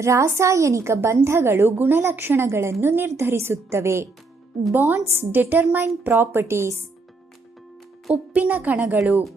ರಾಸಾಯನಿಕ ಬಂಧಗಳು ಗುಣಲಕ್ಷಣಗಳನ್ನು ನಿರ್ಧರಿಸುತ್ತವೆ. ಬಾಂಡ್ಸ್ ಡಿಟರ್ಮೈನ್ ಪ್ರಾಪರ್ಟೀಸ್ ಉಪ್ಪಿನ ಕಣಗಳು.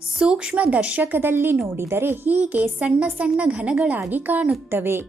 ಸೂಕ್ಷ್ಮ ದರ್ಶಕದಲ್ಲಿ ನೋಡಿದರೆ ಹೀಗೆ ಸಣ್ಣ ಸಣ್ಣ ಘನಗಳಾಗಿ ಕಾಣುತ್ತವೆ.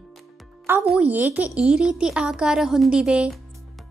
ಅವು ಏಕೆ ಈ ರೀತಿ ಆಕಾರ ಹೊಂದಿವೆ?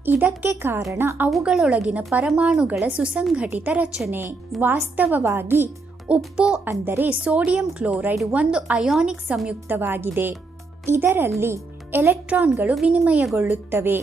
ಇದಕ್ಕೆ ಕಾರಣ ಅವುಗಳೊಳಗಿನ ಪರಮಾಣುಗಳ ಸುಸಂಘಟಿತ ರಚನೆ. ವಾಸ್ತವವಾಗಿ ಉಪ್ಪು ಅಂದರೆ ಸೋಡಿಯಂ ಕ್ಲೋರೈಡ್ ಒಂದು ಅಯಾನಿಕ್ ಸಂಯುಕ್ತವಾಗಿದೆ. ಇದರಲ್ಲಿ ಎಲೆಕ್ಟ್ರಾನ್ಗಳು ವಿನಿಮಯಗೊಳ್ಳುತ್ತವೆ.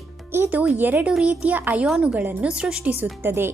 ಇದು ಎರಡು ರೀತಿಯ ಅಯಾನುಗಳನ್ನು ಸೃಷ್ಟಿಸುತ್ತದೆ.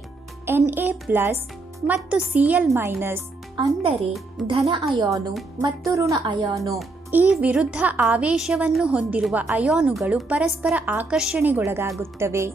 ಎನ್ಎ ಪ್ಲಸ್ ಮತ್ತು ಸಿಎಲ್ ಮೈನಸ್ ಅಂದರೆ ಧನ ಅಯಾನು ಮತ್ತು ಋಣ ಅಯಾನು. ಈ ವಿರುದ್ಧ ಆವೇಶವನ್ನು ಹೊಂದಿರುವ ಅಯಾನುಗಳು ಪರಸ್ಪರ ಆಕರ್ಷಣೆಗೊಳಗಾಗುತ್ತವೆ.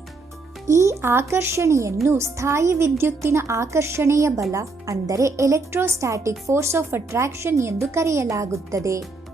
ಈ ಆಕರ್ಷಣೆಯನ್ನು ಸ್ಥಾಯಿ ವಿದ್ಯುತ್ತಿನ ಆಕರ್ಷಣೆಯ ಬಲ ಅಂದರೆ ಎಲೆಕ್ಟ್ರೋಸ್ಟ್ಯಾಟಿಕ್ ಫೋರ್ಸ್ ಆಫ್ ಅಟ್ರಾಕ್ಷನ್ ಎಂದು ಕರೆಯಲಾಗುತ್ತದೆ.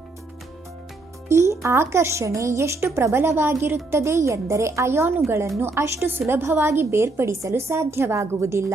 ಈ ಆಕರ್ಷಣೆ ಎಷ್ಟು ಪ್ರಬಲವಾಗಿರುತ್ತದೆ ಎಂದರೆ ಅಯಾನುಗಳನ್ನು ಅಷ್ಟು ಸುಲಭವಾಗಿ ಬೇರ್ಪಡಿಸಲು ಸಾಧ್ಯವಾಗುವುದಿಲ್ಲ.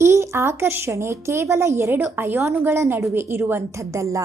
ಈ ಆಕರ್ಷಣೆ ಕೇವಲ ಎರಡು ಅಯಾನುಗಳ ನಡುವೆ ಇರುವಂಥದ್ದಲ್ಲ.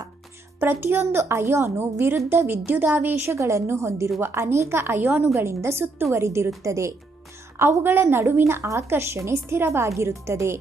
ಪ್ರತಿಯೊಂದು ಅಯಾನು ವಿರುದ್ಧ ವಿದ್ಯುದಾವೇಶಗಳನ್ನು ಹೊಂದಿರುವ ಅನೇಕ ಅಯಾನುಗಳಿಂದ ಸುತ್ತುವರಿದಿರುತ್ತದೆ. ಅವುಗಳ ನಡುವಿನ ಆಕರ್ಷಣೆ ಸ್ಥಿರವಾಗಿರುತ್ತದೆ.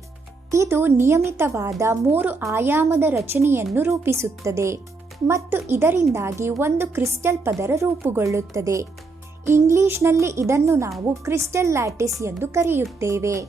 ಇದು ನಿಯಮಿತವಾದ ಮೂರು ಆಯಾಮದ ರಚನೆಯನ್ನು ರೂಪಿಸುತ್ತದೆ. ಮತ್ತು ಇದರಿಂದಾಗಿ ಒಂದು ಕ್ರಿಸ್ಟಲ್ ಪದರ ರೂಪುಗೊಳ್ಳುತ್ತದೆ. ಇಂಗ್ಲಿಷ್ನಲ್ಲಿ ಇದನ್ನು ನಾವು ಕ್ರಿಸ್ಟಲ್ ಲ್ಯಾಟಿಸ್ ಎಂದು ಕರೆಯುತ್ತೇವೆ.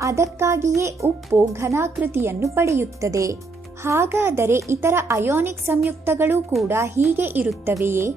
ಅದಕ್ಕಾಗಿಯೇ ಉಪ್ಪು ಘನಾಕೃತಿಯನ್ನು ಪಡೆಯುತ್ತದೆ. ಹಾಗಾದರೆ ಇತರ ಅಯೋನಿಕ್ ಸಂಯುಕ್ತಗಳು ಕೂಡ ಹೀಗೆ ಇರುತ್ತವೆಯೇ?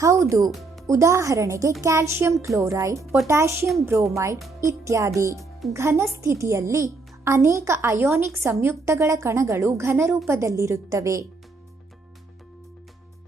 ಹೌದು, ಉದಾಹರಣೆಗೆ ಕ್ಯಾಲ್ಸಿಯಂ ಕ್ಲೋರೈಡ್, ಪೊಟ್ಯಾಷಿಯಂ ಬ್ರೋಮೈಡ್ ಇತ್ಯಾದಿ. ಘನ ಸ್ಥಿತಿಯಲ್ಲಿ ಅನೇಕ ಅಯೋನಿಕ್ ಸಂಯುಕ್ತಗಳ ಕಣಗಳು ಘನರೂಪದಲ್ಲಿರುತ್ತವೆ.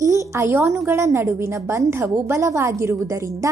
ಈ ಅಯೋನುಗಳ ನಡುವಿನ ಬಂಧವು ಬಲವಾಗಿರುವುದರಿಂದ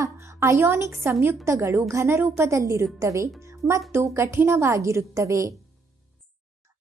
ಅಯೋನಿಕ್ ಸಂಯುಕ್ತಗಳು ಘನರೂಪದಲ್ಲಿರುತ್ತವೆ ಮತ್ತು ಕಠಿಣವಾಗಿರುತ್ತವೆ.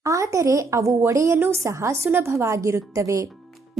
ಆದರೆ ಅವು ಒಡೆಯಲು ಸಹ ಸುಲಭವಾಗಿರುತ್ತವೆ.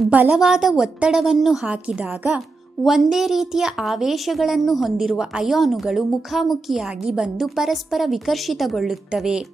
ಬಲವಾದ ಒತ್ತಡವನ್ನು ಹಾಕಿದಾಗ ಒಂದೇ ರೀತಿಯ ಆವೇಶಗಳನ್ನು ಹೊಂದಿರುವ ಅಯಾನುಗಳು ಮುಖಾಮುಖಿಯಾಗಿ ಬಂದು ಪರಸ್ಪರ ವಿಕರ್ಷಿತಗೊಳ್ಳುತ್ತವೆ.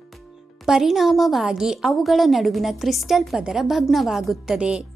ಪರಿಣಾಮವಾಗಿ ಅವುಗಳ ನಡುವಿನ ಕ್ರಿಸ್ಟಲ್ ಪದರ ಭಗ್ನವಾಗುತ್ತದೆ.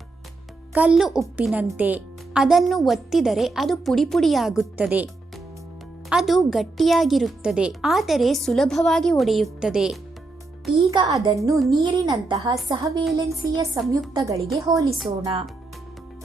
ಕಲ್ಲು ಉಪ್ಪಿನಂತೆ. ಅದನ್ನು ಒತ್ತಿದರೆ ಅದು ಪುಡಿಪುಡಿಯಾಗುತ್ತದೆ. ಅದು ಗಟ್ಟಿಯಾಗಿರುತ್ತದೆ, ಆದರೆ ಸುಲಭವಾಗಿ ಒಡೆಯುತ್ತದೆ. ಈಗ ಅದನ್ನು ನೀರಿನಂತಹ ಸಹವೇಲೆನ್ಸಿಯ ಸಂಯುಕ್ತಗಳಿಗೆ ಹೋಲಿಸೋಣ.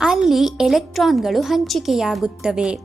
ಅಲ್ಲಿ ಎಲೆಕ್ಟ್ರಾನ್ಗಳು ಹಂಚಿಕೆಯಾಗುತ್ತವೆ.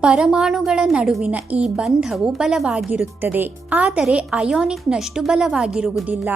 ಪರಮಾಣುಗಳ ನಡುವಿನ ಈ ಬಂಧವು ಬಲವಾಗಿರುತ್ತದೆ, ಆದರೆ ಅಯೋನಿಕ್ನಷ್ಟು ಬಲವಾಗಿರುವುದಿಲ್ಲ.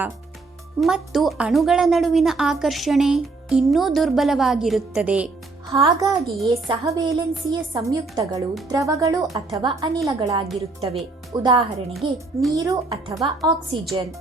ಮತ್ತು ಅಣುಗಳ ನಡುವಿನ ಆಕರ್ಷಣೆ? ಇನ್ನೂ ದುರ್ಬಲವಾಗಿರುತ್ತದೆ. ಹಾಗಾಗಿಯೇ ಸಹವೇಲೆನ್ಸಿಯ ಸಂಯುಕ್ತಗಳು ದ್ರವಗಳು ಅಥವಾ ಅನಿಲಗಳಾಗಿರುತ್ತವೆ. ಉದಾಹರಣೆಗೆ ನೀರು ಅಥವಾ ಆಕ್ಸಿಜನ್.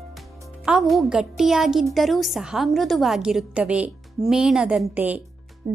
ಅವು ಗಟ್ಟಿಯಾಗಿದ್ದರೂ ಸಹ ಮೃದುವಾಗಿರುತ್ತವೆ. ಮೇಣದಂತೆ.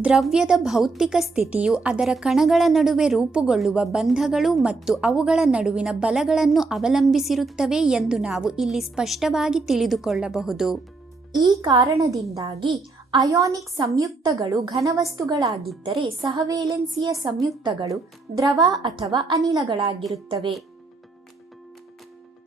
ದ್ರವ್ಯದ ಭೌತಿಕ ಸ್ಥಿತಿಯು ಅದರ ಕಣಗಳ ನಡುವೆ ರೂಪುಗೊಳ್ಳುವ ಬಂಧಗಳು ಮತ್ತು ಅವುಗಳ ನಡುವಿನ ಬಲಗಳನ್ನು ಅವಲಂಬಿಸಿರುತ್ತವೆ ಎಂದು ನಾವು ಇಲ್ಲಿ ಸ್ಪಷ್ಟವಾಗಿ ತಿಳಿದುಕೊಳ್ಳಬಹುದು. ಈ ಕಾರಣದಿಂದಾಗಿ ಅಯಾನಿಕ್ ಸಂಯುಕ್ತಗಳು ಘನವಸ್ತುಗಳಾಗಿದ್ದರೆ ಸಹವೇಲೆನ್ಸಿಯ ಸಂಯುಕ್ತಗಳು ದ್ರವ ಅಥವಾ ಅನಿಲಗಳಾಗಿರುತ್ತವೆ.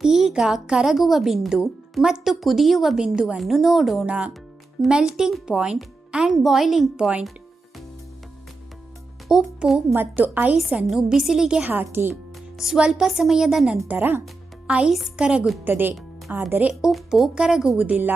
ಈಗ ಕರಗುವ ಬಿಂದು ಮತ್ತು ಕುದಿಯುವ ಬಿಂದುವನ್ನು ನೋಡೋಣ. Melting point and boiling point. ಉಪ್ಪು ಮತ್ತು ಐಸ್ ಅನ್ನು ಬಿಸಿಲಿಗೆ ಹಾಕಿ. ಸ್ವಲ್ಪ ಸಮಯದ ನಂತರ ಐಸ್ ಕರಗುತ್ತದೆ, ಆದರೆ ಉಪ್ಪು ಕರಗುವುದಿಲ್ಲ.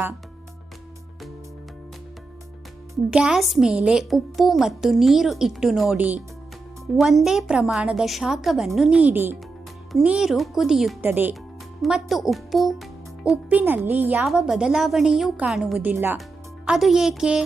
ಗ್ಯಾಸ್ ಮೇಲೆ ಉಪ್ಪು ಮತ್ತು ನೀರು ಇಟ್ಟು ನೋಡಿ. ಒಂದೇ ಪ್ರಮಾಣದ ಶಾಖವನ್ನು ನೀಡಿ. ನೀರು ಕುದಿಯುತ್ತದೆ. ಮತ್ತು ಉಪ್ಪು, ಉಪ್ಪಿನಲ್ಲಿ ಯಾವ ಬದಲಾವಣೆಯೂ ಕಾಣುವುದಿಲ್ಲ. ಅದು ಏಕೆ?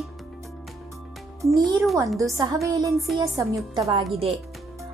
ನೀರು ಒಂದು ಸಹವೇಲೆನ್ಸಿಯ ಸಂಯುಕ್ತವಾಗಿದೆ.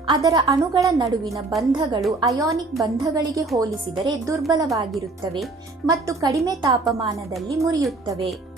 ಅದರ ಅಣುಗಳ ನಡುವಿನ ಬಂಧಗಳು ಅಯೋನಿಕ್ ಬಂಧಗಳಿಗೆ ಹೋಲಿಸಿದರೆ ದುರ್ಬಲವಾಗಿರುತ್ತವೆ ಮತ್ತು ಕಡಿಮೆ ತಾಪಮಾನದಲ್ಲಿ ಮುರಿಯುತ್ತವೆ.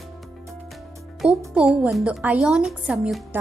ಉಪ್ಪು ಒಂದು ಅಯಾನಿಕ್ ಸಂಯುಕ್ತ.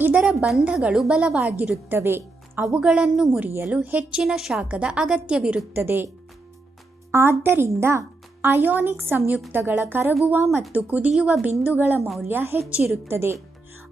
ಇದರ ಬಂಧಗಳು ಬಲವಾಗಿರುತ್ತವೆ. ಅವುಗಳನ್ನು ಮುರಿಯಲು ಹೆಚ್ಚಿನ ಶಾಖದ ಅಗತ್ಯವಿರುತ್ತದೆ. ಆದ್ದರಿಂದ ಅಯಾನಿಕ್ ಸಂಯುಕ್ತಗಳ ಕರಗುವ ಮತ್ತು ಕುದಿಯುವ ಬಿಂದುಗಳ ಮೌಲ್ಯ ಹೆಚ್ಚಿರುತ್ತದೆ.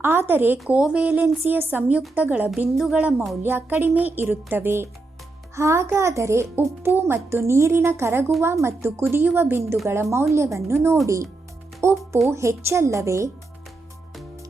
ಆದರೆ ಕೋವೇಲೆನ್ಸಿಯ ಸಂಯುಕ್ತಗಳ ಬಿಂದುಗಳ ಮೌಲ್ಯ ಕಡಿಮೆ ಇರುತ್ತವೆ. ಹಾಗಾದರೆ ಉಪ್ಪು ಮತ್ತು ನೀರಿನ ಕರಗುವ ಮತ್ತು ಕುದಿಯುವ ಬಿಂದುಗಳ ಮೌಲ್ಯವನ್ನು ನೋಡಿ. ಉಪ್ಪು ಹೆಚ್ಚಲ್ಲವೇ?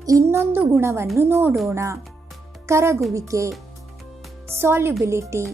ಇನ್ನೊಂದು ಗುಣವನ್ನು ನೋಡೋಣ. ಕರಗುವಿಕೆ ಸಾಲ್ಯುಬಿಲಿಟಿ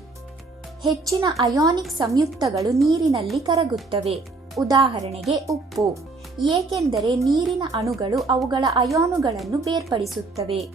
ಹೆಚ್ಚಿನ ಅಯೋನಿಕ್ ಸಂಯುಕ್ತಗಳು ನೀರಿನಲ್ಲಿ ಕರಗುತ್ತವೆ. ಉದಾಹರಣೆಗೆ ಉಪ್ಪು. ಏಕೆಂದರೆ ನೀರಿನ ಅಣುಗಳು ಅವುಗಳ ಅಯಾನುಗಳನ್ನು ಬೇರ್ಪಡಿಸುತ್ತವೆ.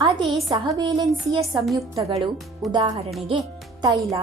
ಅದೇ ಸಹವೇಲೆನ್ಸಿಯ ಸಂಯುಕ್ತಗಳು, ಉದಾಹರಣೆಗೆ ತೈಲ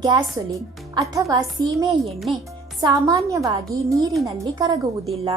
ಗ್ಯಾಸೊಲಿನ್ ಅಥವಾ ಸೀಮೆ ಎಣ್ಣೆ ಸಾಮಾನ್ಯವಾಗಿ ನೀರಿನಲ್ಲಿ ಕರಗುವುದಿಲ್ಲ.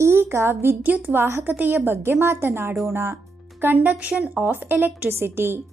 ಈಗ ವಿದ್ಯುತ್ ವಾಹಕತೆಯ ಬಗ್ಗೆ ಮಾತನಾಡೋಣ. Conduction of electricity.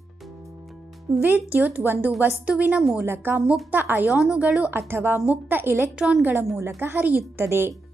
ವಿದ್ಯುತ್ ಒಂದು ವಸ್ತುವಿನ ಮೂಲಕ ಮುಕ್ತ ಅಯಾನುಗಳು ಅಥವಾ ಮುಕ್ತ ಎಲೆಕ್ಟ್ರಾನ್ಗಳ ಮೂಲಕ ಹರಿಯುತ್ತದೆ.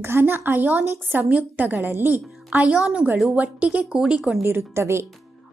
ಘನ ಅಯಾನಿಕ್ ಸಂಯುಕ್ತಗಳಲ್ಲಿ ಅಯಾನುಗಳು ಒಟ್ಟಿಗೆ ಕೂಡಿಕೊಂಡಿರುತ್ತವೆ.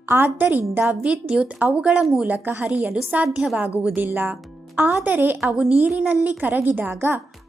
ಆದ್ದರಿಂದ ವಿದ್ಯುತ್ ಅವುಗಳ ಮೂಲಕ ಹರಿಯಲು ಸಾಧ್ಯವಾಗುವುದಿಲ್ಲ. ಆದರೆ ಅವು ನೀರಿನಲ್ಲಿ ಕರಗಿದಾಗ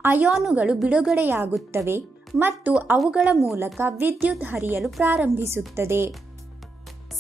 ಅಯಾನುಗಳು ಬಿಡುಗಡೆಯಾಗುತ್ತವೆ ಮತ್ತು ಅವುಗಳ ಮೂಲಕ ವಿದ್ಯುತ್ ಹರಿಯಲು ಪ್ರಾರಂಭಿಸುತ್ತದೆ.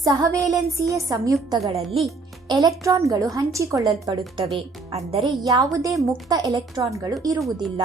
ಸಹವೇಲೆನ್ಸಿಯ ಸಂಯುಕ್ತಗಳಲ್ಲಿ ಎಲೆಕ್ಟ್ರಾನ್ಗಳು ಹಂಚಿಕೊಳ್ಳಲ್ಪಡುತ್ತವೆ, ಅಂದರೆ ಯಾವುದೇ ಮುಕ್ತ ಎಲೆಕ್ಟ್ರಾನ್ಗಳು ಇರುವುದಿಲ್ಲ.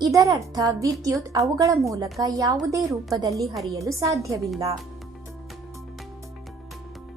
ಇದರರ್ಥ ವಿದ್ಯುತ್ ಅವುಗಳ ಮೂಲಕ ಯಾವುದೇ ರೂಪದಲ್ಲಿ ಹರಿಯಲು ಸಾಧ್ಯವಿಲ್ಲ.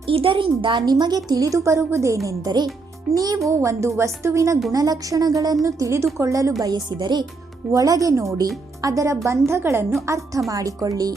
ಇದರಿಂದ ನಿಮಗೆ ತಿಳಿದು ಬರುವುದೇನೆಂದರೆ ನೀವು ಒಂದು ವಸ್ತುವಿನ ಗುಣಲಕ್ಷಣಗಳನ್ನು ತಿಳಿದುಕೊಳ್ಳಲು ಬಯಸಿದರೆ ಒಳಗೆ ನೋಡಿ ಅದರ ಬಂಧಗಳನ್ನು ಅರ್ಥ ಮಾಡಿಕೊಳ್ಳಿ.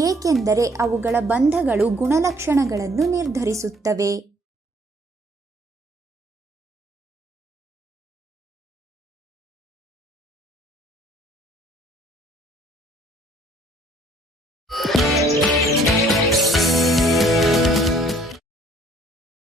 ಏಕೆಂದರೆ ಅವುಗಳ ಬಂಧಗಳು ಗುಣಲಕ್ಷಣಗಳನ್ನು ನಿರ್ಧರಿಸುತ್ತವೆ.